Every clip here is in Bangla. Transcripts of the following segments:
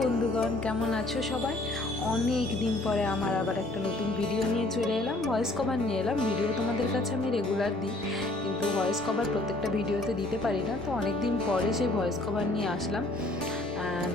বন্ধুগণ, কেমন আছো সবাই? অনেক দিন পরে আমার আবার একটা নতুন ভিডিও নিয়ে চলে এলাম। ভয়েস কভার নিয়ে এলাম। ভিডিও তোমাদের কাছে আমি রেগুলার দিই, কিন্তু ভয়েস কভার প্রত্যেকটা ভিডিওতে দিতে পারি না। তো অনেক দিন পরে সেই ভয়েস কভার নিয়ে আসলাম।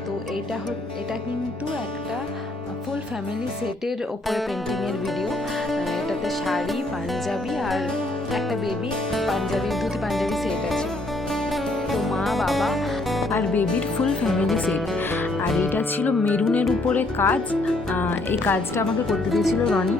তো এটা এটা কিন্তু একটা ফুল ফ্যামিলি সেটের ওপরে পেন্টিংয়ের ভিডিও এটাতে শাড়ি, পাঞ্জাবি আর একটা বেবি পাঞ্জাবি, ধুতি, পাঞ্জাবি সেট আছে। তো মা, বাবা আর বেবির ফুল ফ্যামিলি সেট আর এটা ছিল মেরুনের উপরে কাজ। এই কাজটা আমাকে করতে দিয়েছিল রনি।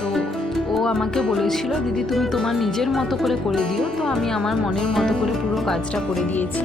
তো ও আমাকে বলেছিল, দিদি, তুমি তোমার নিজের মতো করে করে দিও। তো আমি আমার মনের মতো করে পুরো কাজটা করে দিয়েছি।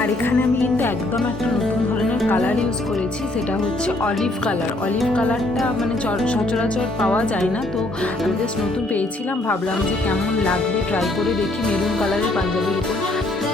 আর এখানে আমি কিন্তু একদম একটা নতুন ধরনের কালার ইউজ করেছি, সেটা হচ্ছে অলিভ কালার। অলিভ কালারটা মানে সচরাচর পাওয়া যায় না। তো আমি জাস্ট নতুন পেয়েছিলাম, ভাবলাম যে কেমন লাগবে ট্রাই করে দেখি মেরুন কালারের পাঞ্জাবির উপর।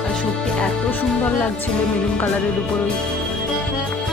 আর সত্যি এত সুন্দর লাগছিল মেরুন কালারের উপর ওই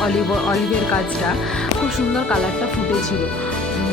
অলিভ অলিভের কাজটা, খুব সুন্দর কালারটা ফুটেছিল।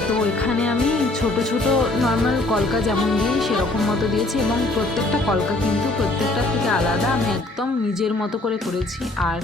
তো এখানে আমি ছোট ছোট নর্মাল কলকা যেমন দিই, সেরকম মতো দিয়েছি এবং প্রত্যেকটা কলকা কিন্তু প্রত্যেকটা থেকে আলাদা। আমি একদম নিজের মতো করে করেছি। আর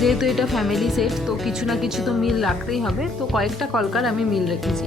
যেহেতু এটা ফ্যামিলি সেট তো কিছু না কিছু তো মিল রাখতেই হবে। তো কয়েকটা কলকার আমি মিল রেখেছি।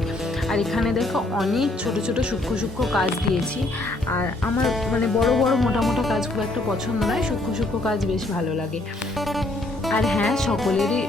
আর এখানে দেখো অনেক ছোট ছোট সূক্ষ্ম সূক্ষ্ম কাজ দিয়েছি। আর আমার মানে বড় বড়, মোটা মোটা কাজ খুব একটা পছন্দ নয়। সূক্ষ্ম সূক্ষ্ম কাজ বেশ ভালো লাগে। আর হ্যাঁ সকলেরই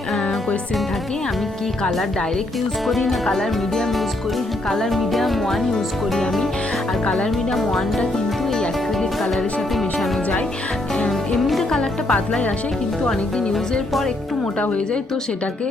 কোয়েশ্চেন থাকে, আমি কি কালার ডাইরেক্ট ইউজ করি না কালার মিডিয়াম ইউজ করি? হ্যাঁ কালার মিডিয়াম ওয়ান ইউজ করি আমি। আর কালার মিডিয়াম ওয়ানটা কিন্তু এই অ্যাক্রিলিক কালারের সাথে মেশানো যায়। এমনিতে কালারটা পাতলাই আসে, কিন্তু অনেকদিন ইউজের পর একটু মোটা হয়ে যায়, তো সেটাকে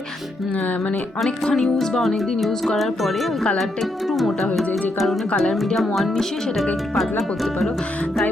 মানে অনেকক্ষণ ইউজ বা অনেকদিন ইউজ করার পরে ওই কালারটা একটু মোটা হয়ে যায়। যে কারণে কালার মিডিয়াম ওয়ান মিশিয়ে সেটাকে একটু পাতলা করতে পারো। তাই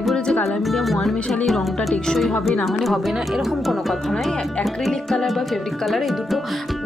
কালার মিডিয়াম ওয়ান মেশালেই রঙটা টেকসই হবে, না হলে হবে না, এরকম কোনো কথা নয়। অ্যাক্রিলিক কালার বা ফেব্রিক কালার এই দুটো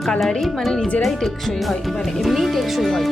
কালারই মানে নিজেরাই টেকসই হয় মানে এমনিই টেকসই হয়।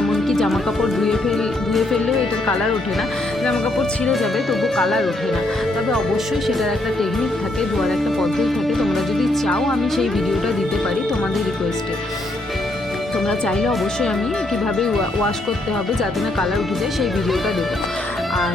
এমনকি জামা কাপড় ধুয়ে ফেল, ধুয়ে ফেললেও এটার কালার ওঠে না। জামা কাপড় ছিঁড়ে যাবে, তবু কালার ওঠে না। তবে অবশ্যই সেটার একটা টেকনিক থাকে, ধোয়ার একটা পদ্ধতি থাকে। তোমরা যদি চাও আমি সেই ভিডিওটা দিতে পারি তোমাদের রিকোয়েস্টে তোমরা চাইলে অবশ্যই আমি কীভাবে ওয়াশ করতে হবে যাতে না কালার উঠে যায়, সেই ভিডিওটা দেবো। আর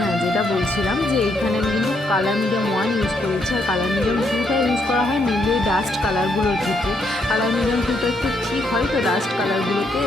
হ্যাঁ যেটা বলছিলাম যে এখানে আমি কিন্তু কালার মিডিয়াম ওয়ান ইউজ করেছি, আর কালার মিডিয়াম টুটা ইউজ করা হয় মেনলি ওই ডাস্ট কালারগুলোর ক্ষেত্রে। কালার মিডিয়াম টুটা একটু ঠিক হয় তো ডাস্ট কালারগুলোকে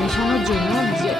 মেশানোর জন্য, যে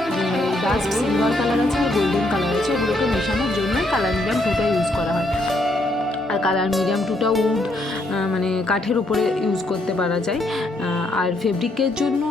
ডাস্ট সিলভার কালার আছে আর গোল্ডেন কালার আছে, ওগুলোকে মেশানোর জন্যই কালার মিডিয়াম টুটা ইউজ করা হয়। আর কালার মিডিয়াম টুটা উড মানে কাঠের উপরে ইউজ করতে পারা যায়। আর ফেব্রিকের জন্য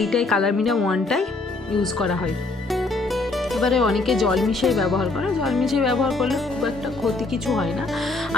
এইটাই, কালার মিডিয়াম ওয়ানটাই ইউজ করা হয়। এবারে অনেকে জল মিশিয়ে ব্যবহার করে। জল মিশিয়ে ব্যবহার করলে খুব একটা ক্ষতি কিছু হয় না।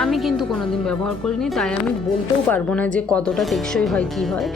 আমি কিন্তু কোনো দিন ব্যবহার করিনি, তাই আমি বলতেও পারব না যে কতটা টেকসই হয়, কি হয়।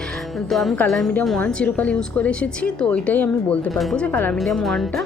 তো আমি কালার মিডিয়াম ওয়ান চিরকাল ইউজ করে এসেছি, তো ওইটাই আমি বলতে পারব যে কালার মিডিয়াম ওয়ানটা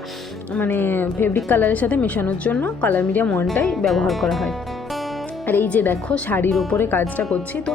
মানে ফেব্রিক কালারের সাথে মেশানোর জন্য কালার মিডিয়াম ওয়ানটাই ব্যবহার করা হয়। আর এই যে দেখো, শাড়ির ওপরে কাজটা করছি, তো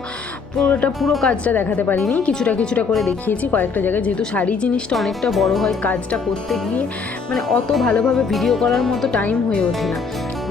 পুরোটা, পুরো কাজটা দেখাতে পারিনি। কিছুটা কিছুটা করে দেখিয়েছি কয়েকটা জায়গায়। যেহেতু শাড়ি জিনিসটা অনেকটা বড় হয় কাজটা করতে গিয়ে মানে অত ভালোভাবে ভিডিও করার মতো টাইম হয়ে ওঠে না।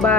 বা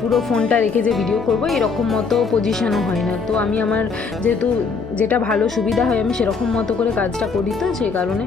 পুরো ফোনটা রেখে যে ভিডিও করব, এরকম মতো পজিশনও হয় না। তো আমি আমার যেহেতু যেটা ভালো সুবিধা হয়, আমি সেরকম মতো করে কাজটা করি তো, সেই কারণে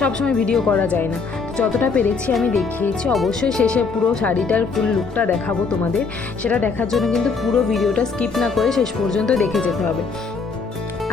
সবসময় ভিডিও করা যায় না। যতটা পেরেছি আমি দেখিয়েছি, অবশ্যই শেষে পুরো শাড়িটার ফুল লুকটা দেখাবো তোমাদের। সেটা দেখার জন্য কিন্তু পুরো ভিডিওটা স্কিপ না করে শেষ পর্যন্ত দেখে যেতে হবে।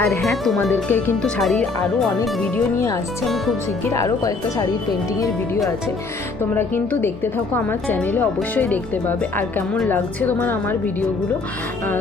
আর হ্যাঁ তোমাদেরকে কিন্তু শাড়ির আরও অনেক ভিডিও নিয়ে আসছে আমি খুব শিগগির। আরও কয়েকটা শাড়ির পেন্টিংয়ের ভিডিও আছে। তোমরা কিন্তু দেখতে থাকো আমার চ্যানেলে অবশ্যই দেখতে পাবে। আর কেমন লাগছে তোমার আমার ভিডিওগুলো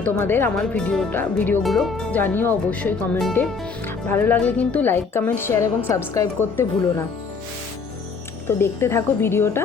তোমাদের আমার ভিডিওটা ভিডিওগুলো জানিও অবশ্যই কমেন্টে ভালো লাগলে কিন্তু লাইক কমেন্ট শেয়ার এবং সাবস্ক্রাইব করতে ভুলো না। তো দেখতে থাকো ভিডিওটা।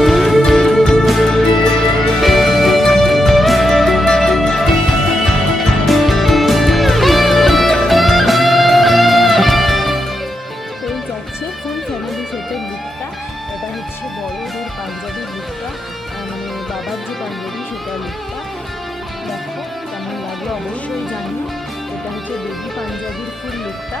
ফুল লুকটা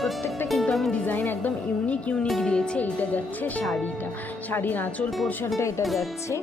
প্রত্যেকটা কিন্তু আমি ডিজাইন একদম ইউনিক ইউনিক দিয়েছি। এইটা যাচ্ছে শাড়িটা। শাড়ির আঁচল পোর্শনটা এটা যাচ্ছে।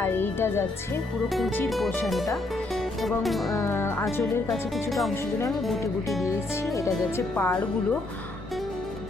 আর এইটা যাচ্ছে পুরো কুচির পোর্শনটা এবং আঁচলের কাছে কিছুটা অংশ জন্য আমি বুটি বুটি দিয়েছি। এটা যাচ্ছে পাড়গুলো।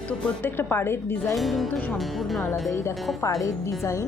তো প্রত্যেকটা পাড়ের ডিজাইন কিন্তু সম্পূর্ণ আলাদা এই দেখো পাড়ের ডিজাইন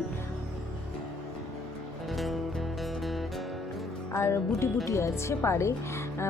আর বুটি বুটি আছে পাড়ে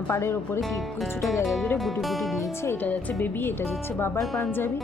পাড়ের ওপরে কিছুটা জায়গা জুড়ে বুটি বুটি দিয়েছে। এটা যাচ্ছে বেবি, এটা যাচ্ছে বাবার পাঞ্জাবি।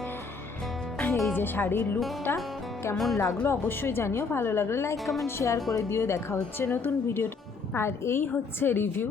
এই যে শাড়ির লুকটা কেমন লাগল অবশ্যই জানিও, ভালো লাগলে লাইক কমেন্ট শেয়ার করে দিও। দেখা হচ্ছে নতুন ভিডিও আর এই হচ্ছে রিভিউ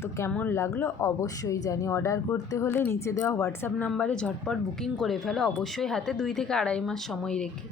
তো কেমন লাগল অবশ্যই জানি অর্ডার করতে হলে নিচে দেওয়া হোয়াটসঅ্যাপ নাম্বারে ঝটপট বুকিং করে ফেলো। অবশ্যই হাতে দুই থেকে আড়াই মাস সময় রেখে।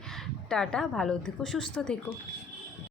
টাটা, ভালো থেকো, সুস্থ থেকো।